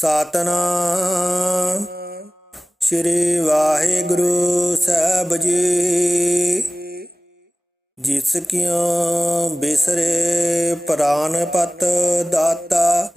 ਸਤਨਾਮ। ਸ੍ਰੀ ਵਾਹਿਗੁਰੂ ਸਾਹਿਬ ਜੀ, ਜਿਸ ਕਿਉ ਬਿਸਰੇ ਪ੍ਰਾਨ ਪਤ ਦਾਤਾ,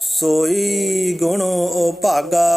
ਸੋਈ ਗੁਣ ਉਪਾਗਾ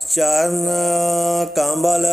ਚਰਨ ਕੰਬਲ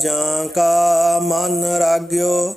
ਜਾਂ ਕਾ ਮਨ ਰਾਗਿਓ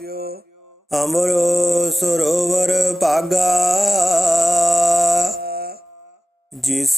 ਅਮਰੋ ਸਰੋਵਰ ਭਾਗਾ, ਜਿਸ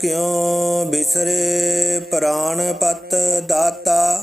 ਕਿਉ ਬਿਸਰੇ ਪ੍ਰਾਨ ਪਤ ਦਾਤਾ,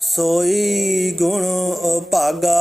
ਸੋਈ ਗੁਣ ਉਪਾਗਾ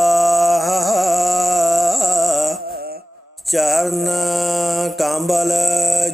ਚਰਨ ਕੰਬਲ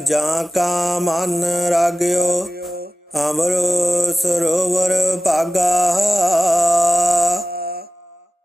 ਜਾਂ ਕਾ ਮਨ ਰਾਗਿਓ ਅਮਰੋ ਸਰੋਵਰ ਭਾਗਾ।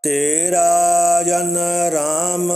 ਤੇਰਾ ਜਨ ਰਾਮ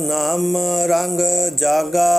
ਨਾਮ ਰੰਗ ਜਾਗਾ।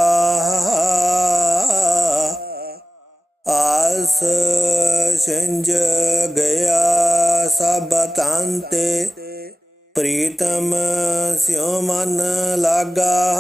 ਆਸ ਸਿੰਜ ਗਿਆ ਸਭ ਤੰਤੇ ਪ੍ਰੀਤਮ ਸਿਉ ਮਨ ਲਾਗਾ।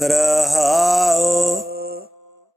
ਰਹਾਓ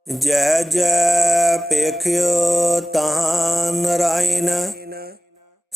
ਜੈ ਜੈ ਪੇਖਿਓ ਤਾਂ ਨਰਾਇਣ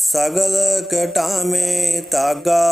ਸਗਲ ਕਟਾਮੇ ਤਾਗਾ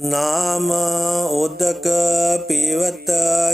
ਨਾਮ ਉਦਕ ਪੀਵਤ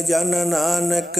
ਜਨ ਨਾਨਕ,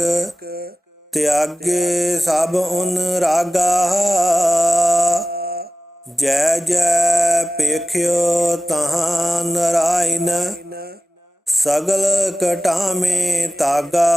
ਤਿਆਗੇ ਸਭ ਉਨ ਰਾਗਾ। ਜੈ ਜੈ ਪੇਖਿਓ ਤਹਾਂ ਨਰਾਇਣ, ਸਗਲ ਕਟਾਵੇਂ ਤਾਗਾ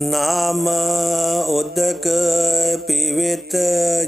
ਨਾਮ ਉਦਕ ਪੀਵਿਤ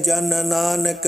ਜਨ ਨਾਨਕ,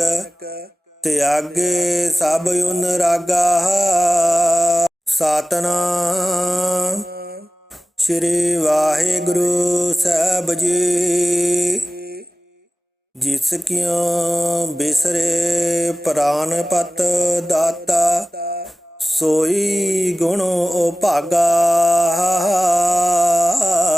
ਤਿਆਗੇ ਸਭ ਉਨ ਰਾਗਾ। ਸਤਨਾਮ ਸ੍ਰੀ ਵਾਹਿਗੁਰੂ ਸਾਹਿਬ ਜੀ, ਜਿਸ ਕਿਉ ਬਿਸਰੇ ਪ੍ਰਾਨ ਪਤ ਦਾਤਾ, ਸੋਈ ਗੁਣ ਉਪਾਗਾ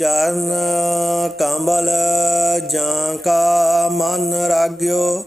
ਚਰਨ ਕੰਬਲ ਜਾਂ ਕਾ ਮਨ ਰਾਗਿਓ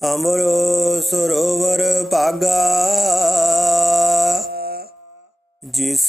ਅਮਰੋ ਸਰੋਵਰ ਭਾਗਾ। ਜਿਸ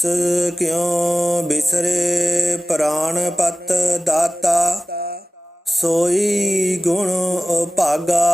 ਕਿਉ ਬਿਸਰੇ ਪ੍ਰਾਨ ਪਤ ਦਾਤਾ, ਸੋਈ ਗੁਣ ਉਪਾਗਾ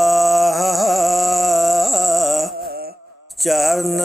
ਚਰਨ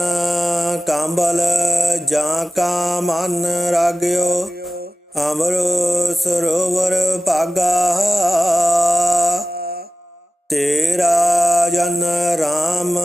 ਕੰਬਲ ਜਾਂ ਕਾ ਮਨ ਰਾਗਿਓ ਅਮਰ ਸਰੋਵਰ ਭਾਗਾ। ਤੇਰਾ ਜਨ ਰਾਮ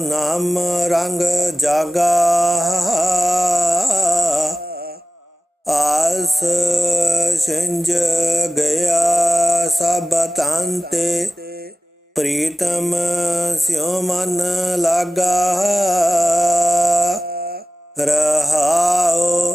ਨਾਮ ਰੰਗ ਜਾਗਾ। ਆਸ ਸਿੰਜ ਗਿਆ ਸਭ ਤੇ ਪ੍ਰੀਤਮ ਸਿਉ ਮਨ ਲਾਗਾ। ਰਹਾਓ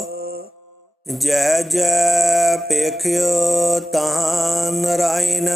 ਜੈ ਜੈ ਪੇਖਿਓ ਤਾਂ ਨਰਾਇਣ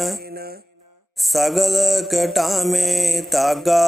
ਸਗਲ ਕਟਾਮੇ ਤਾਗਾ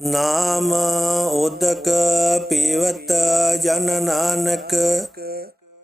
ਨਾਮ ਉਦਕ ਪੀਵਤ ਜਨ ਨਾਨਕ,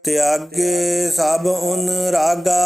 ਤਿਆਗੇ ਸਭ ਉਨ ਰਾਗਾ।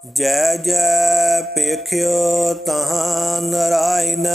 ਜੈ ਜੈ ਪੇਖਿਓ ਤਹਾਂ ਨਰਾਇਣ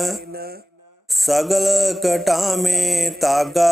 ਸਗਲ ਕਟਾਮੇ ਤਾਗਾ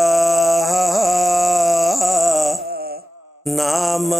ਨਾਮ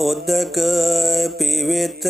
ਉਦਕ ਪੀਵਿਤ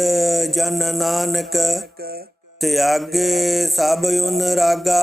ਜਨ ਨਾਨਕ, ਤਿਆਗੇ ਸਭ ਉਨ ਰਾਗਾ।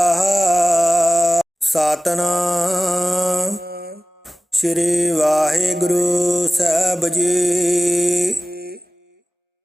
ਸਤਨਾਮ ਸ੍ਰੀ ਵਾਹਿਗੁਰੂ ਸਾਹਿਬ ਜੀ,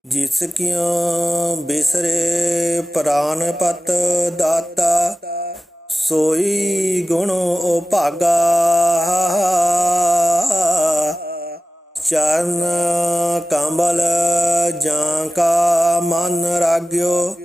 ਜਿਸ ਕਿਉ ਬਿਸਰੇ ਪ੍ਰਾਨ ਪਤ ਦਾਤਾ ਸੋਈ ਗੁਣ ਉਪਾਗਾ ਚਰਨ ਕੰਬਲ ਜਾਂ ਕਾ ਮਨ ਰਾਗਿਓ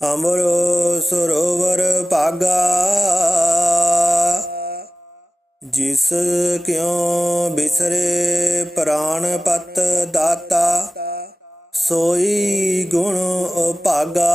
ਅਮਰ ਸਰੋਵਰ ਭਾਗਾ। ਜਿਸ ਕਿਉ ਬਿਸਰੇ ਪ੍ਰਾਨ ਪਤ ਦਾਤਾ, ਸੋਈ ਗੁਣ ਉਪਾਗਾ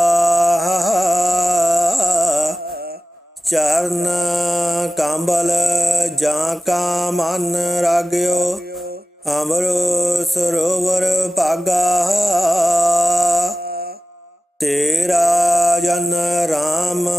ਚਰਨ ਕੰਬਲ ਜਾਂ ਕਾ ਮਨ ਰਾਗਿਓ ਅਮਰ ਸਰੋਵਰ ਭਾਗਾ। ਤੇਰਾ ਜਨ RAM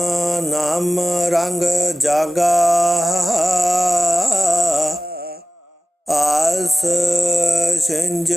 ਨਾਮ ਰੰਗ ਜਾਗਾ। ਆਸ ਸਿੰਜ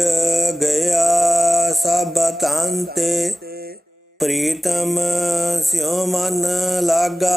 ਗਿਆ ਸਭ ਤੰਤੇ ਪ੍ਰੀਤਮ ਸਿਉ ਮਨ ਲਾਗਾ,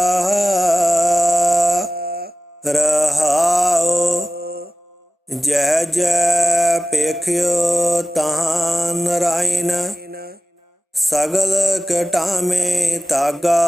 ਰਹਾਉ, ਜੈ ਜੈ ਪੇਖਿਓ ਤਾਂ ਨਰਾਇਣ ਸਗਲ ਕਟਾਮੇ ਤਾਗਾ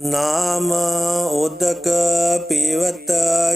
ਨਾਮ ਉਦਕ ਪੀਵਤ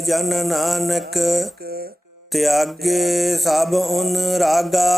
ਜਨ ਨਾਨਕ ਤਿਆਗੇ ਸਭ ਉਨ ਰਾਗਾ।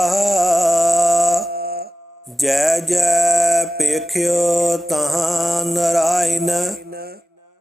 ਜੈ ਜੈ ਪੇਖਿਓ ਤਹਾਂ ਨਰਾਇਣ,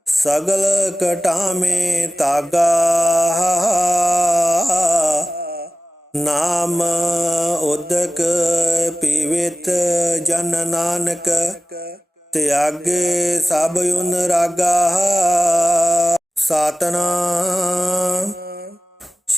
ਸਗਲ ਕਟਾਮੇ ਤਾਗਾ ਨਾਮ ਉਦਕ ਪੀਵਿਤ ਜਨ ਨਾਨਕ, ਤਿਆਗੇ ਸਭ ਉਨ ਰਾਗਾ। ਸਤਨਾਮ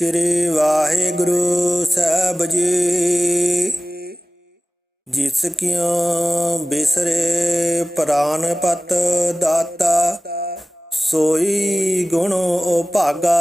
ਸ੍ਰੀ ਵਾਹਿਗੁਰੂ ਸਾਹਿਬ ਜੀ। ਜਿਸ ਕਿਉ ਬਿਸਰੇ ਪ੍ਰਾਨ ਪਤ ਦਾਤਾ, ਸੋਈ ਗੁਣ ਉਪਾਗਾ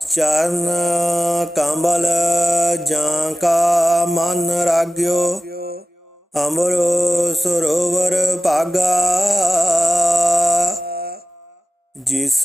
ਚਰਨ ਕੰਬਲ ਜਾਂ ਕਾ ਮਨ ਰਾਗਿਓ ਅਮਰੋ ਸਰੋਵਰ ਭਾਗਾ। ਜਿਸ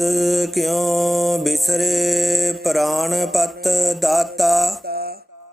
ਕਿਉ ਬਿਸਰੇ ਪ੍ਰਾਨ ਪਤ ਦਾਤਾ,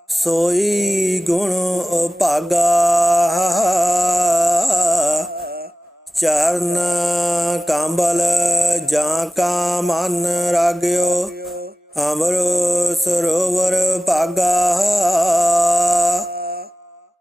ਸੋਈ ਗੁਣ ਉਪਾਗਾ ਚਰਨ ਕੰਬਲ ਜਾਂ ਕਾ ਮਨ ਰਾਗਿਓ ਅਮਰੋ ਸਰੋਵਰ ਭਾਗਾ।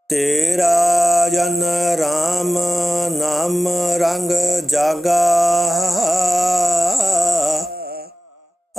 ਤੇਰਾ ਜਨ RAM ਨਾਮ ਰੰਗ ਜਾਗਾ।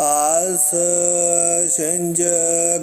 ਆਸ ਸਿੰਜ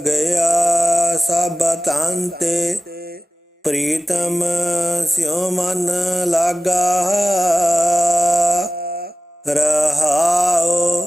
ਗਿਆ ਸਭ ਤੰਤੇ ਪ੍ਰੀਤਮ ਸਿਉ ਮਨ ਲਾਗਾ। ਰਹਾਉ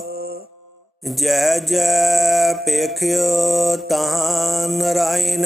ਜੈ ਜੈ ਪੇਖਿਓ ਤਾਂ ਨਰਾਇਣ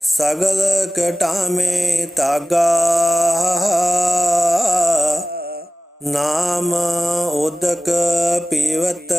ਸਗਲ ਕਟਾਮੇ ਤਾਗਾ। ਨਾਮ ਉਦਕ ਪੀਵਤ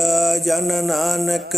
ਜਨ ਨਾਨਕ,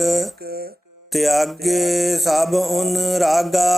ਤਿਆਗੇ ਸਭ ਉਨ ਰਾਗਾ।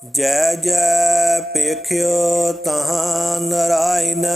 ਜੈ ਜੈ ਪੇਖਿਓ ਤਹਾਂ ਨਰਾਇਣ,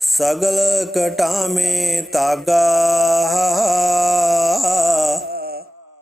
ਸਗਲ ਕਟਾਮੇ ਤਾਗਾ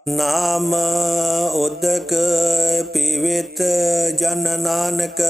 ਨਾਮ ਉਦਕ ਪੀਵਿਤ ਜਨ ਨਾਨਕ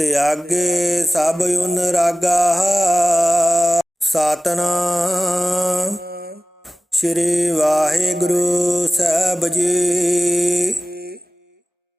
ਤਿਆਗੇ ਸਭ ਉਨ ਰਾਗਾ ਸਤਨਾਮ ਸ੍ਰੀ ਵਾਹਿਗੁਰੂ ਸਾਹਿਬ ਜੀ,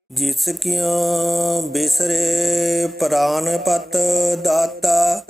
ਜਿਸ ਕਿਉ ਬਿਸਰੇ ਪ੍ਰਾਨ ਪਤ ਦਾਤਾ,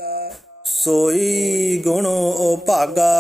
ਸੋਈ ਗੁਣ ਉਪਾਗਾ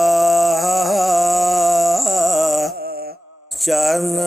ਚਰਨ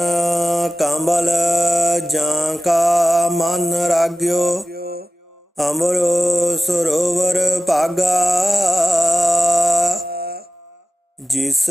ਕੰਬਲ ਜਾਂ ਕਾ ਮਨ ਰਾਗਿਓ ਅਮਰੋ ਸਰੋਵਰ ਭਾਗਾ, ਜਿਸ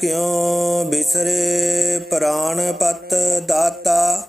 ਕਿਉ ਬਿਸਰੇ ਪ੍ਰਾਨ ਪਤ ਦਾਤਾ,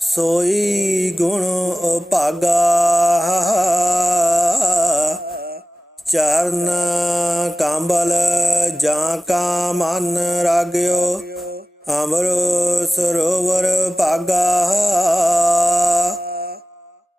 ਸੋਈ ਗੁਣ ਉਪਾਗਾ ਚਰਨ ਕੰਬਲ ਜਾਂ ਕਾ ਮਨ ਰਾਗਿਓ ਅਮਰੋ ਸਰੋਵਰ ਭਾਗਾ।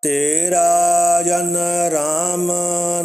ਤੇਰਾ ਜਨ ਰਾਮ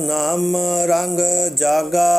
ਨਾਮ ਰੰਗ ਜਾਗਾ।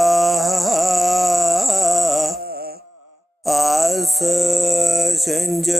ਆਸ ਸਿੰਜ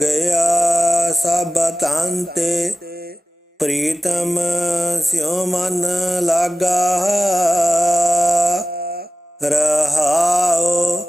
ਗਿਆ ਸਭ ਤੰਤੇ ਪ੍ਰੀਤਮ ਸਿਉ ਮਨ ਲਾਗਾ। ਰਹਾਉ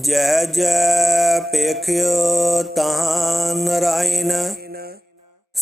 ਜੈ ਜੈ ਪੇਖਿਓ ਤਾਂ ਨਰਾਇਣ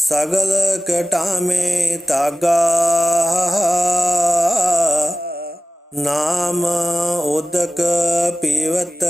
ਸਗਲ ਕਟਾਮੇ ਤਾਗਾ ਨਾਮ ਉਦਕ ਪੀਵਤ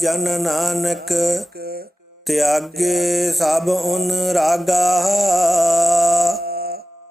ਜਨ ਨਾਨਕ, ਤਿਆਗੇ ਸਭ ਉਨ ਰਾਗਾ।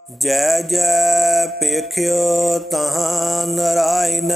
ਜੈ ਜੈ ਪੇਖਿਓ ਤਹਾਂ ਨਰਾਇਣ,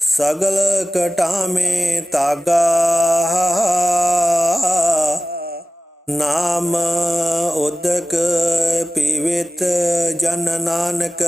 ਸਗਲ ਕਟਾਵੇਂ ਤਾਗਾ ਨਾਮ ਉਦਕ ਪੀਵਿਤ ਜਨ ਨਾਨਕ,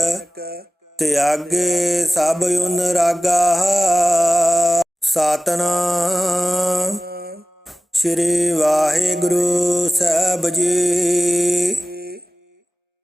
ਤਿਆਗੇ ਸਭ ਉਨ ਰਾਗਾ। ਸਤਨਾਮ ਸ੍ਰੀ ਵਾਹਿਗੁਰੂ ਸਾਹਿਬ ਜੀ,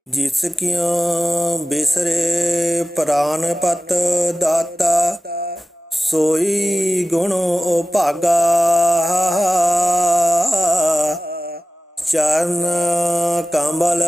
ਜਿਸ ਕਿਉ ਬਿਸਰੇ ਪ੍ਰਾਨ ਪਤ ਦਾਤਾ, ਸੋਈ ਗੁਣ ਉਪਾਗਾ ਚਰਨ ਕੰਬਲ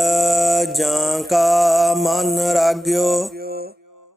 ਜਾਂ ਕਾ ਮਨ ਰਾਗਿਓ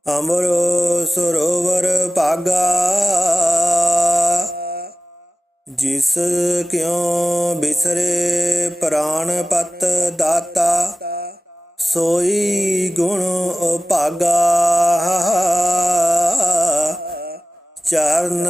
ਅਮਰੋ ਸਰੋਵਰ ਭਾਗਾ। ਜਿਸ ਕਿਉ ਬਿਸਰੇ ਪ੍ਰਾਨ ਪਤ ਦਾਤਾ, ਸੋਈ ਗੁਣ ਉਪਾਗਾ ਚਰਨ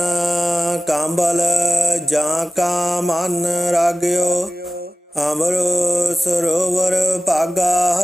ਕੰਬਲ ਜਾਂ ਕਾ ਮਨ ਰਾਗਿਓ ਅਮਰ ਸਰੋਵਰ ਭਾਗਾ।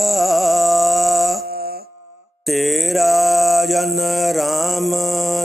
ਤੇਰਾ ਜਨ ਰਾਮ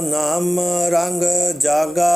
ਨਾਮ ਰੰਗ ਜਾਗਾ।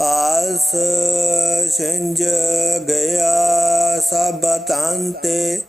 ਆਸ ਸਿੰਜ ਗਿਆ ਸਭ ਤੇ।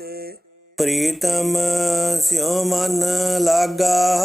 ਪ੍ਰੀਤਮ ਸਿਉ ਮਨ ਲਾਗਾ।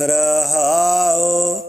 ਰਹਾਓ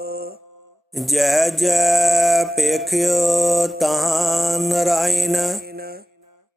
ਜੈ ਜੈ ਪੇਖਿਓ ਤਾਂ ਨਰਾਇਣ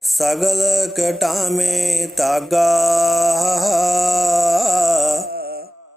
ਸਗਲ ਕਟਾਮੇ ਤਾਗਾ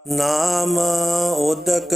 ਨਾਮ ਉਦਕ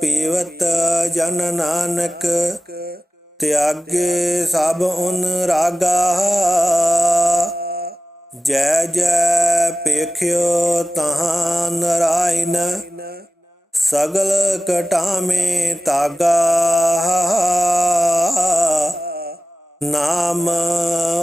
ਪੀਵਤ ਜਨ ਨਾਨਕ, ਤਿਆਗੇ ਸਭ ਉਨ ਰਾਗਾ। ਜੈ ਜੈ ਪੇਖਿਓ ਤਹਾਂ ਨਰਾਇਣ ਸਗਲ ਕਟਾਮੇ ਤਾਗਾ ਨਾਮ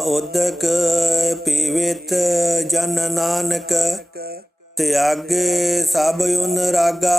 ਉਦਕ ਪੀਵਿਤ ਜਨ ਨਾਨਕ, ਤਿਆਗੇ ਸਭ ਉਨ ਰਾਗਾ।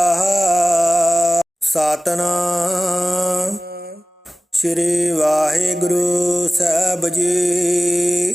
ਸਤਨਾਮ ਸ੍ਰੀ ਵਾਹਿਗੁਰੂ ਸਾਹਿਬ ਜੀ,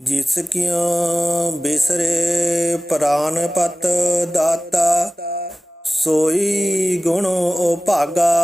ਜਿਸ ਕਿਉ ਬਿਸਰੇ ਪ੍ਰਾਨ ਪਤ ਦਾਤਾ ਸੋਈ ਗੁਣ ਉਪਾਗਾ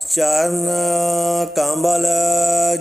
ਚਰਨ ਕੰਬਲ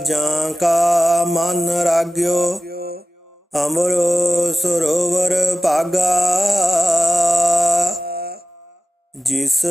ਜਾਂ ਕਾ ਮਨ ਰਾਗਿਓ ਅਮਰੋ ਸਰੋਵਰ ਭਾਗਾ। ਜਿਸ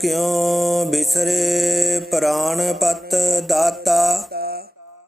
ਕਿਉ ਬਿਸਰੇ ਪ੍ਰਾਨ ਪਤ ਦਾਤਾ,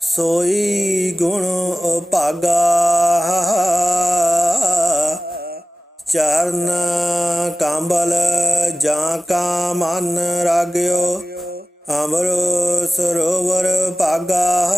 ਸੋਈ ਗੁਣ ਉਪਾਗਾ ਚਰਨ ਕੰਬਲ ਜਾਂ ਕਾ ਮਨ ਰਾਗਿਓ ਅਮਰ ਸਰੋਵਰ ਭਾਗਾ।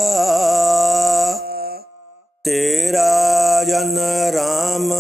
ਤੇਰਾ ਜਨ ਰਾਮ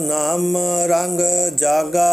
ਨਾਮ ਰੰਗ ਜਾਗਾ।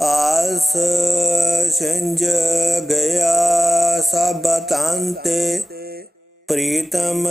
ਆਸ ਸਿੰਜ ਗਿਆ ਸਭ ਤੰਤੇ ਪ੍ਰੀਤਮ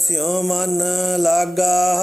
ਸਿਉ ਮਨ ਲਾਗਾ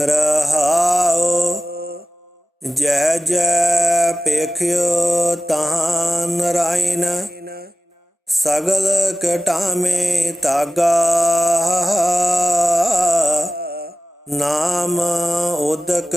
ਰਹਾਓ ਜੈ ਜੈ ਪੇਖਿਓ ਤਾਂ ਨਰਾਇਣ ਸਗਲ ਕਟਾਮੇ ਤਾਗਾ। ਨਾਮ ਉਦਕ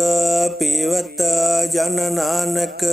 ਪੀਵਤ ਜਨ ਨਾਨਕ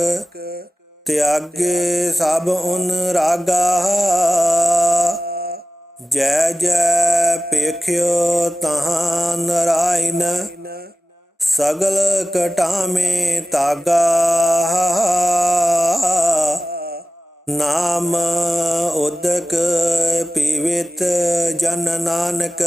ਤਿਆਗੇ ਸਭ ਉਨ ਰਾਗਾ। ਜੈ ਜੈ ਪੇਖਿਓ ਤਹਾਂ ਨਰਾਇਣ, ਸਗਲ ਕਟਾਮੇ ਤਾਗਾ ਨਾਮ ਉਦਕ ਪੀਵਿਤ ਜਨ ਨਾਨਕ,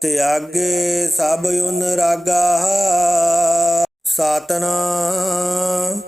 ਤਿਆਗੇ ਸਭ ਉਨ ਰਾਗਾ। ਸਤਨਾਮ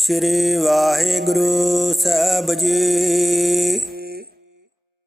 ਸ੍ਰੀ ਵਾਹਿਗੁਰੂ ਸਾਹਿਬ ਜੀ।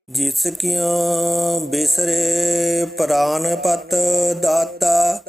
ਜਿਸ ਕਿਉ ਬਿਸਰੇ ਪ੍ਰਾਨ ਪਤ ਦਾਤਾ,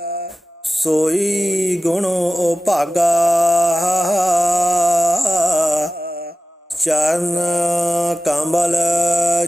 ਸੋਈ ਗੁਣ ਉਪਾਗਾ ਚਰਨ ਕੰਬਲ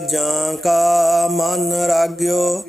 ਜਾਂ ਕਾ ਮਨ ਰਾਗਿਓ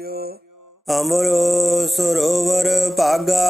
ਅਮਰੋ ਸਰੋਵਰ ਭਾਗਾ।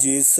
ਜਿਸ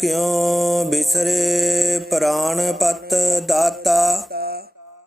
ਕਿਉ ਬਿਸਰੇ ਪ੍ਰਾਨ ਪਤ ਦਾਤਾ,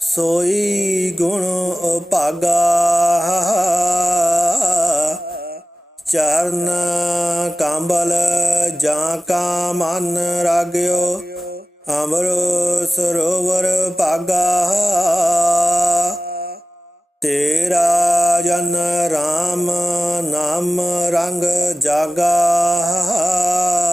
ਸੋਈ ਗੁਣ ਉਪਾਗਾ ਚਰਨ ਕੰਬਲ ਜਾਂ ਕਾ ਮਨ ਰਾਗਿਓ ਅਮਰੋ ਸਰੋਵਰ ਪਾਗਾ ਤੇਰਾ ਜਨ ਰਾਮ ਨਾਮ ਰੰਗ ਜਾਗਾ।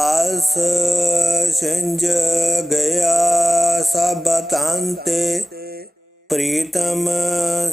ਆਸ ਸਿੰਜ ਗਿਆ ਸਭ ਤੰਤੇ। ਪ੍ਰੀਤਮ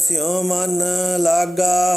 ਸਿਉ ਮਨ ਲਾਗਾ।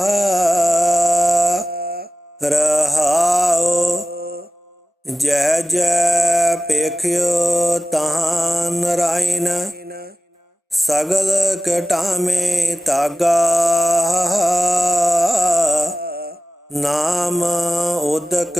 ਰਹਾਓ ਜੈ ਜੈ ਪੇਖਿਓ ਤਾਂ ਨਰਾਇਣ ਸਗਲ ਕਟਾਮੇ ਤਾਗਾ। ਨਾਮ ਉਦਕ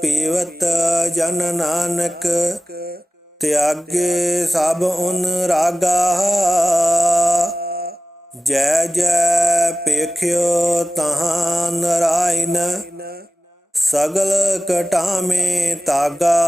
ਪੀਵਤ ਜਨ ਨਾਨਕ, ਤਿਆਗੇ ਸਭ ਉਨ ਰਾਗਾ। ਜੈ ਜੈ ਪੇਖਿਓ ਤਹਾਂ ਨਰਾਇਣ, ਸਗਲ ਕਟਾਮੇ ਤਾਗਾ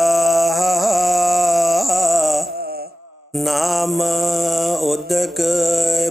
ਨਾਮ ਉਦਕ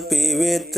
ਪੀਵਿਤ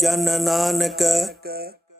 ਜਨ ਨਾਨਕ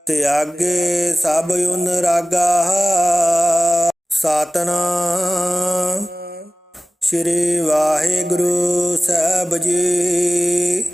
ਤਿਆਗੇ ਸਭ ਉਨ ਰਾਗਾ। ਸਤਨਾਮ ਸ੍ਰੀ ਵਾਹਿਗੁਰੂ ਸਾਹਿਬ ਜੀ,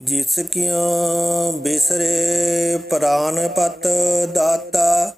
ਜਿਸ ਕਿਉ ਬਿਸਰੇ ਪ੍ਰਾਨ ਪਤ ਦਾਤਾ,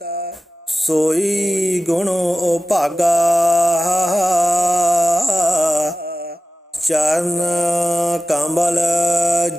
ਸੋਈ ਗੁਣ ਉਪਾਗਾ ਚਰਨ ਕੰਬਲ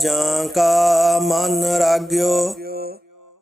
ਜਾਂ ਕਾ ਮਨ ਰਾਗਿਓ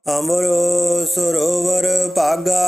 ਅਮਰੋ ਸਰੋਵਰ ਭਾਗਾ,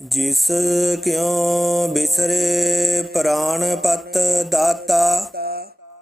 ਜਿਸ ਕਿਉ ਬਿਸਰੇ ਪ੍ਰਾਨ ਪਤ ਦਾਤਾ,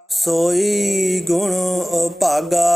ਸੋਈ ਗੁਣ ਉਪਾਗਾ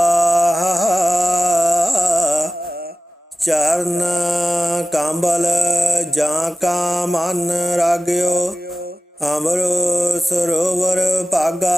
ਚਰਨ ਕੰਬਲ ਜਾਂ ਕਾ ਮਨ ਰਾਗਿਓ ਅਮਰੋ ਸਰੋਵਰ ਭਾਗਾ।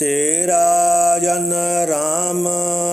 ਤੇਰਾ ਜਨ ਰਾਮ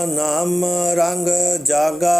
ਨਾਮ ਰੰਗ ਜਾਗਾ।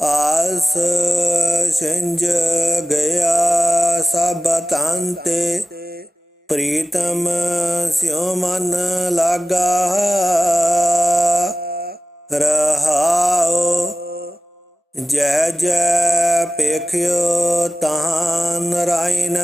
ਆਸ ਸਿੰਜ ਗਿਆ ਸਭ ਤੰਤੇ ਪ੍ਰੀਤਮ ਸਿਉ ਮਨ ਲਾਗਾ। ਰਹਾਓ ਜੈ ਜੈ ਪੇਖਿਓ ਤਾਂ ਨਰਾਇਣ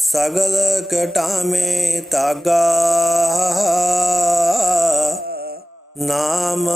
ਸਗਲ ਕਟਾਮੇ ਤਾਗਾ ਨਾਮ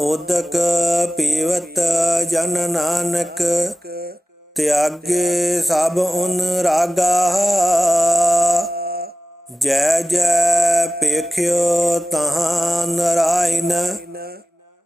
ਉਦਕ ਪੀਵਤ ਜਨ ਨਾਨਕ, ਤਿਆਗੇ ਸਭ ਉਨ ਰਾਗਾ। ਜੈ ਜੈ ਪੇਖਿਓ ਤਹਾਂ ਨਰਾਇਣ,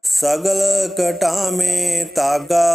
ਸਗਲ ਕਟਾਵੇਂ ਤਾਗਾ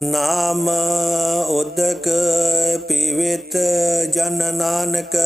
ਨਾਮ ਉਦਕ ਪੀਵਿਤ ਜਨ ਨਾਨਕ,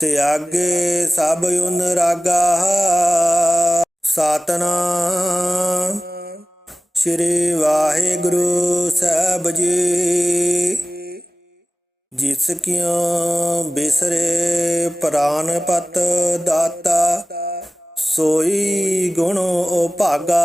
ਤਿਆਗੇ ਸਭ ਉਨ ਰਾਗਾ। ਸਤਨਾਮ ਸ੍ਰੀ ਵਾਹਿਗੁਰੂ ਸਾਹਿਬ ਜੀ, ਜਿਸ ਕਿਉ ਬਿਸਰੇ ਪ੍ਰਾਨ ਪਤ ਦਾਤਾ, ਸੋਈ ਗੁਣ ਉਪਾਗਾ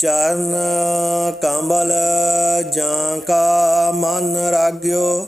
ਚਰਨ ਕੰਬਲ ਜਾਂ ਕਾ ਮਨ ਰਾਗਿਓ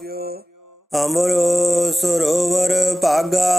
ਅਮਰੋ ਸਰੋਵਰ ਭਾਗਾ।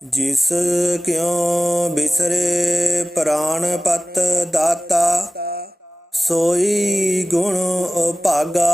ਜਿਸ ਕਿਉ ਬਿਸਰੇ ਪ੍ਰਾਨ ਪਤ ਦਾਤਾ, ਸੋਈ ਗੁਣ ਉਪਾਗਾ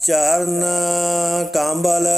ਚਰਨ ਕੰਬਲ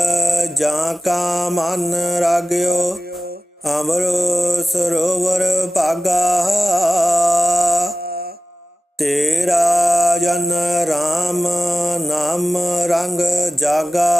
ਜਾਂ ਕਾ ਮਨ ਰਾਗਿਓ ਅਮਰੋ ਸਰੋਵਰ ਭਾਗਾ। ਤੇਰਾ ਜਨ ਰਾਮ ਨਾਮ ਰੰਗ ਜਾਗਾ।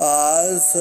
ਆਸ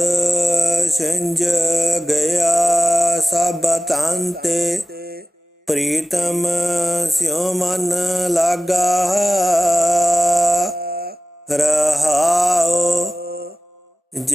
ਸਿੰਜ ਗਿਆ ਸਭ ਤਨ ਤੇ। ਪ੍ਰੀਤਮ ਸਿਉ ਮਨ ਲਾਗਾ।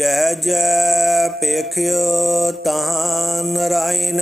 ਜੈ ਜੈ ਪੇਖਿਓ ਤਾਂ ਨਰਾਇਣ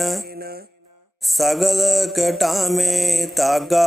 ਸਗਲ ਕਟਾਮੇ ਤਾਗਾ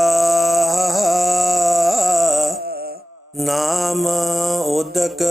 ਨਾਮ ਉਦਕ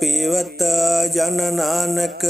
ਪੀਵਤ ਜਨ ਨਾਨਕ,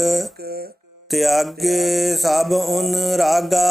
ਤਿਆਗੇ ਸਭ ਉਨ ਰਾਗਾ।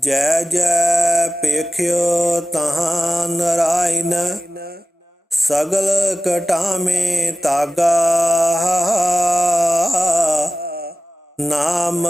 ਜੈ ਜੈ ਪੇਖਿਓ ਤਹਾਂ ਨਰਾਇਣ ਸਗਲ ਕਟਾਮੇ ਤਾਗਾ ਨਾਮ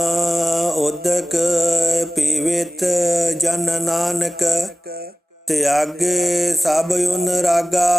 ਉਦਕ ਪੀਵਿਤ ਜਨ ਨਾਨਕ, ਤਿਆਗੇ ਸਭ ਉਨ ਰਾਗਾ।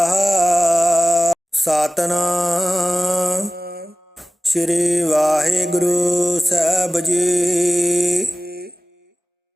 ਸਤਨਾਮ ਸ੍ਰੀ ਵਾਹਿਗੁਰੂ ਸਾਹਿਬ ਜੀ,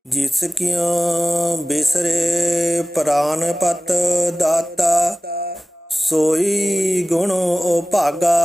ਜਿਸ ਕਿਉ ਬਿਸਰੇ ਪ੍ਰਾਨ ਪਤ ਦਾਤਾ ਸੋਈ ਗੁਣ ਉਪਾਗਾ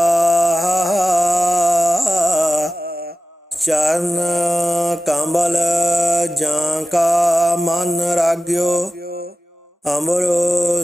ਚਰਨ ਕੰਬਲ ਜਾਂ ਕਾ ਮਨ ਰਾਗਿਓ ਅਮਰ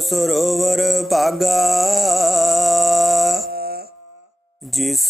ਸਰੋਵਰ ਭਾਗਾ। ਜਿਸ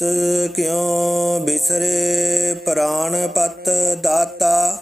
ਕਿਉ ਬਿਸਰੇ ਪ੍ਰਾਨ ਪਤ ਦਾਤਾ,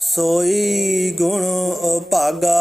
ਸੋਈ ਗੁਣ ਉਪਾਗਾ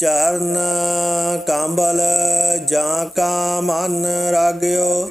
ਚਰਨ ਕੰਬਲ ਜਾਂ ਕਾ ਮਨ ਰਾਗਿਓ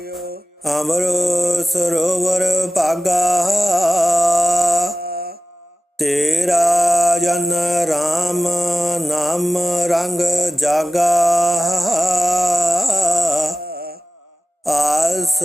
ਅਮਰ ਸਰੋਵਰ ਭਾਗਾ। ਤੇਰਾ ਜਨ ਰਾਮ ਨਾਮ ਰੰਗ ਜਾਗਾ। ਆਸ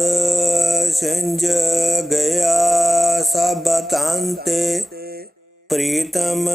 ਸਿੰਜ ਗਿਆ ਸਭ ਤੰਤੇ ਪ੍ਰੀਤਮ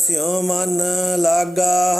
ਸਿਉ ਮਨ ਲਾਗਾ।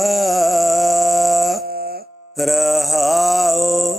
ਰਹਾਓ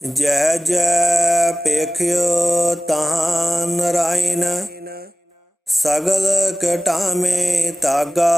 ਜੈ ਜੈ ਪੇਖਿਓ ਤਹਾਂ ਨਰਾਇਣ ਸਗਲ ਕਟਾਮੇ ਤਾਗਾ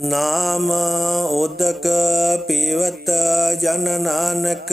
ਨਾਮ ਉਦਕ ਪੀਵਤ ਜਨ ਨਾਨਕ।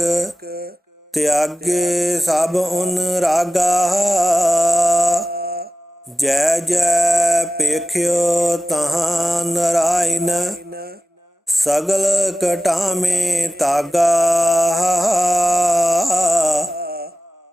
ਤਿਆਗੇ ਸਭ ਉਨ ਰਾਗਾ। ਜੈ ਜੈ ਪੇਖਿਓ ਤਹਾਂ ਨਰਾਇਣ ਸਗਲ ਕਟਾਮੇ ਤਾਗਾ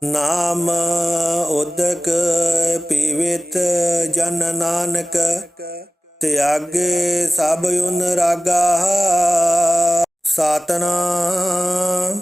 ਨਾਮ ਉਦਕ ਪੀਵਿਤ ਜਨ ਨਾਨਕ। ਤਿਆਗੇ ਸਭ ਉਨ ਰਾਗਾ। ਸਤਨਾਮ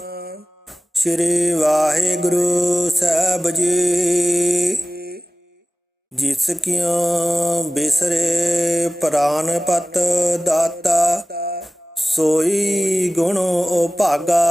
ਸ੍ਰੀ ਵਾਹਿਗੁਰੂ ਸਾਹਿਬ ਜੀ। ਜਿਸ ਕਿਉ ਬਿਸਰੇ ਪ੍ਰਾਨ ਪਤ ਦਾਤਾ, ਸੋਈ ਗੁਣ ਉਪਾਗਾ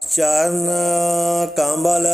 ਚਰਨ ਕੰਬਲ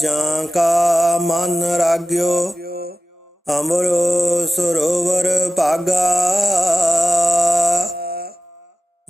ਜਾਂ ਕਾ ਮਨ ਰਾਗਿਓ ਅਮਰ ਸਰੋਵਰ ਭਾਗਾ।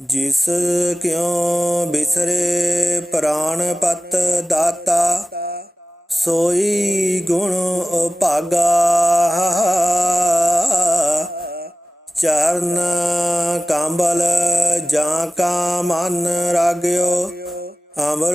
ਜਿਸ ਕਿਉ ਬਿਸਰੇ ਪ੍ਰਾਨ ਪਤ ਦਾਤਾ, ਸੋਈ ਗੁਣ ਉਪਾਗਾ। ਚਰਨ ਕੰਬਲ ਜਾਂ ਕਾ ਮਨ ਰਾਗਿਓ ਅਮਰ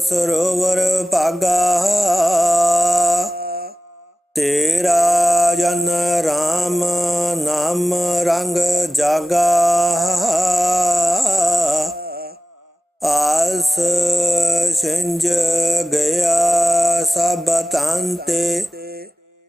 ਸਰੋਵਰ ਭਾਗਾ ਤੇਰਾ ਜਨ ਰਾਮ ਨਾਮ ਰੰਗ ਜਾਗਾ। ਆਸ ਸਿੰਜ ਗਿਆ ਸਭ ਤੰਤੇ।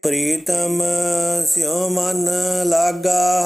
ਪ੍ਰੀਤਮ ਸਿਉ ਮਨ ਲਾਗਾ।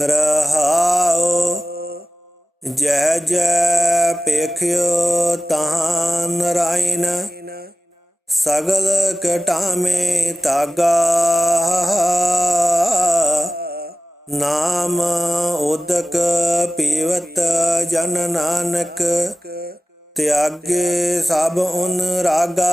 ਰਹਾਓ ਜੈ ਜੈ ਪੇਖਿਓ ਤਾਂ ਨਰਾਇਣ ਸਗਲ ਕਟਾਮੇ ਤਾਗਾ। ਨਾਮ ਉਦਕ ਪੀਵਤ ਜਨ ਨਾਨਕ, ਤਿਆਗੇ ਸਭ ਉਨ ਰਾਗਾ।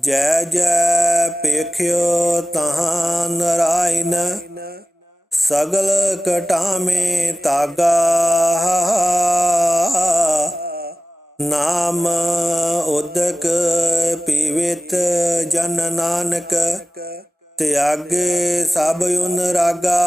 ਜੈ ਜੈ ਪੇਖਿਓ ਤਹਾਂ ਨਰਾਇਣ, ਸਗਲ ਕਟਾਮੇ ਤਾਗਾ। ਨਾਮ ਉਦਕ ਪੀਵਿਤ ਜਨ ਨਾਨਕ ਤਿਆਗੇ ਸਭ ਉਨ ਰਾਗਾ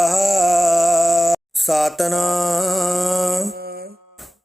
ਸਤਨਾਮ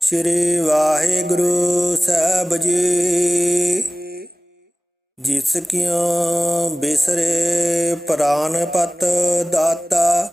ਸ੍ਰੀ ਵਾਹਿਗੁਰੂ ਸਾਹਿਬ ਜੀ, ਜਿਸ ਕਿਉ ਬਿਸਰੇ ਪ੍ਰਾਨ ਪਤ ਦਾਤਾ,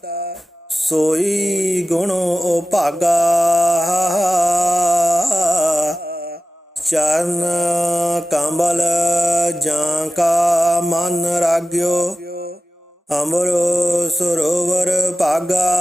ਸੋਈ ਗੁਣ ਉਪਾਗਾ ਚਰਨ ਕੰਬਲ ਜਾਂ ਕਾ ਮਨ ਰਾਗਿਓ ਅਮਰੋ ਸਰੋਵਰ ਭਾਗਾ,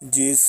ਜਿਸ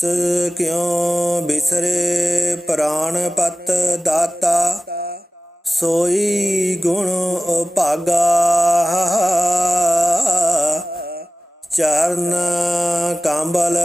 ਕਿਉ ਬਿਸਰੇ ਪ੍ਰਾਨ ਪਤ ਦਾਤਾ, ਸੋਈ ਗੁਣ ਉਪਾਗਾ ਚਰਨ ਕੰਬਲ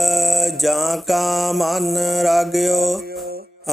ਜਾਂ ਕਾ ਮਨ ਰਾਗਿਓ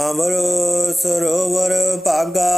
ਅਮਰੋ ਸਰੋਵਰ ਭਾਗਾ।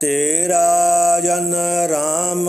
ਤੇਰਾ ਜਨ ਰਾਮ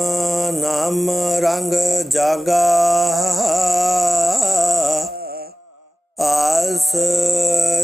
ਨਾਮ ਰੰਗ ਜਾਗਾ। ਆਸ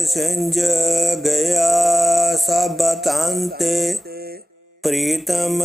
ਸਿੰਜ ਗਿਆ ਸਭ ਤੰਤੇ ਪ੍ਰੀਤਮ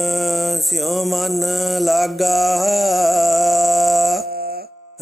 ਸਿਉ ਮਨ ਲਾਗਾ।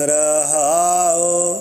ਰਹਾਓ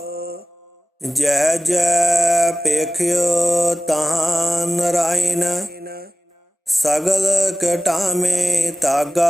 ਜੈ ਜੈ ਪੇਖਿਓ ਤਾਂ ਨਰਾਇਣ ਸਗਲ ਕਟਾਮੇ ਤਾਗਾ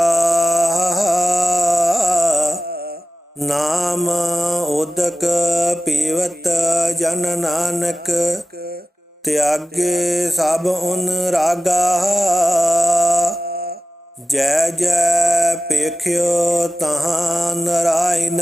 ਨਾਮ ਉਦਕ ਪੀਵਤ ਜਨ ਨਾਨਕ, ਤਿਆਗੇ ਸਭ ਉਨ ਰਾਗਾ। ਜੈ ਜੈ ਪੇਖਿਓ ਤਹਾਂ ਨਰਾਇਣ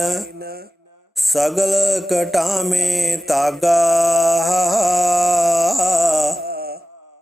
ਸਗਲ ਕਟਾਵੇਂ ਤਾਗਾ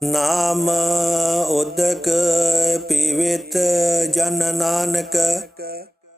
ਨਾਮ ਉਦਕ ਪੀਵਿਤ ਜਨ ਨਾਨਕ,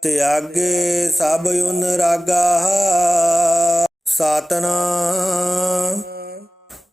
ਤਿਆਗੇ ਸਭ ਉਨ ਰਾਗਾ। ਸਤਨਾਮ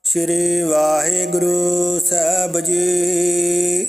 ਸ੍ਰੀ ਵਾਹਿਗੁਰੂ ਸਾਹਿਬ ਜੀ,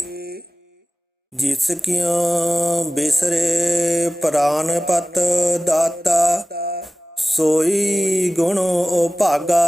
ਜਿਸ ਕਿਉ ਬਿਸਰੇ ਪ੍ਰਾਨ ਪਤ ਦਾਤਾ, ਸੋਈ ਗੁਣ ਭਾਗਾ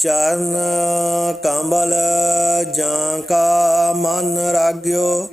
ਚਰਨ ਕੰਬਲ ਜਾਂ ਕਾ ਮਨ ਰਾਗਿਓ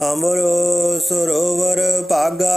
ਅਮਰੋ ਸਰੋਵਰ ਭਾਗਾ।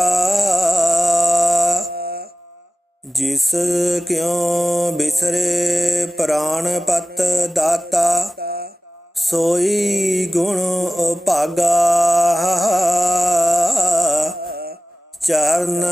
ਜਿਸ ਕਿਉ ਬਿਸਰੇ ਪ੍ਰਾਨ ਪਤ ਦਾਤਾ, ਸੋਈ ਗੁਣ ਉਪਾਗਾ ਚਰਨ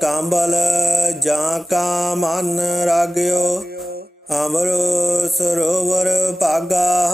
ਕੰਬਲ ਜਾਂ ਕਾ ਮਨ ਰਾਗਿਓ ਅਮਰੋ ਸਰੋਵਰ ਭਾਗਾ।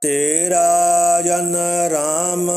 ਤੇਰਾ ਜਨ ਰਾਮ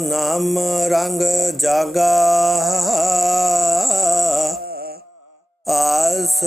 ਨਾਮ ਰੰਗ ਜਾਗਾ। ਆਸ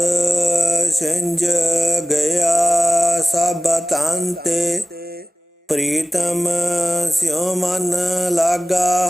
ਸਿੰਜ ਗਿਆ ਸਭ ਤੇ। ਪ੍ਰੀਤਮ ਸਿਉ ਮਨ ਲਾਗਾ।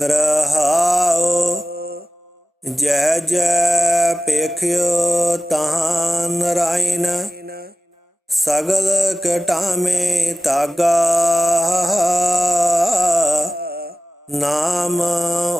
ਰਹਾਓ ਜੈ ਜੈ ਪੇਖਿਓ ਤਾਂ ਨਰਾਇਣ ਸਗਲ ਕਟਾਮੇ ਤਾਗਾ ਨਾਮ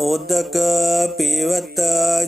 ਉਦਕ ਪੀਵਤ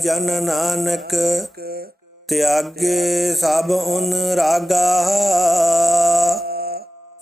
ਜਨ ਨਾਨਕ, ਤਿਆਗੇ ਸਭ ਉਨ ਰਾਗਾ।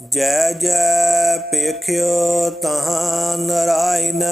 ਜੈ ਜੈ ਪੇਖਿਓ ਤਹਾਂ ਨਰਾਇਣ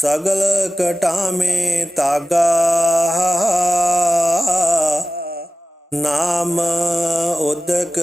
ਸਗਲ ਕਟਾਮੇ ਤਾਗਾ। ਨਾਮ ਉਦਕ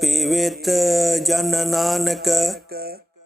ਪੀਵਿਤ ਜਨ ਨਾਨਕ,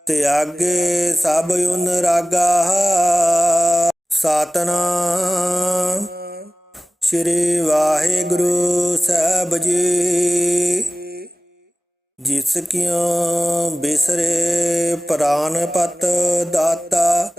ਤਿਆਗੇ ਸਭ ਉਨ ਰਾਗਾ। ਸਤਨਾਮ ਸ੍ਰੀ ਵਾਹਿਗੁਰੂ ਸਾਹਿਬ ਜੀ, ਜਿਸ ਕਿਉ ਬਿਸਰੇ ਪ੍ਰਾਨ ਪਤ ਦਾਤਾ।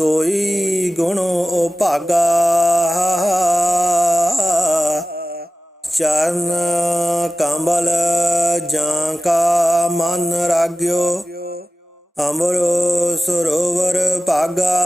ਸੋਈ ਗੁਣ ਉਪਾਗਾ ਚਰਨ ਕੰਬਲ ਜਾਂ ਕਾ ਮਨ ਰਾਗਿਓ ਅਮਰੋ ਸਰੋਵਰ ਭਾਗਾ।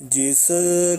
ਜਿਸ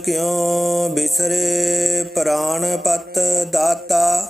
ਕਿਉ ਬਿਸਰੇ ਪ੍ਰਾਨ ਪਤ ਦਾਤਾ,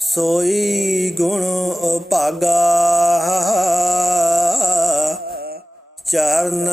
ਸੋਈ ਗੁਣ ਉਪਾਗਾ ਚਰਨ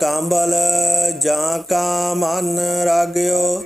ਕੰਬਲ ਜਾਂ ਕਾ ਮਨ ਰਾਗਿਓ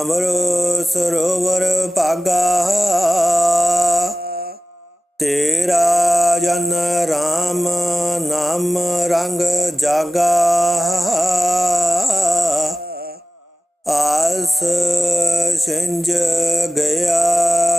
ਅਮਰੋ ਸਰੋਵਰ ਭਾਗਾ। ਤੇਰਾ ਜਨ ਰਾਮ ਨਾਮ ਰੰਗ ਜਾਗਾ। ਆਸ ਸਿੰਜ ਗਿਆ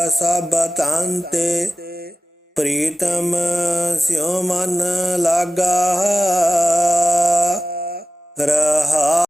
ਸਭ ਤੰਤੇ ਪ੍ਰੀਤਮ ਸਿਉ ਮਨ ਲਾਗਾ ਰਹਾ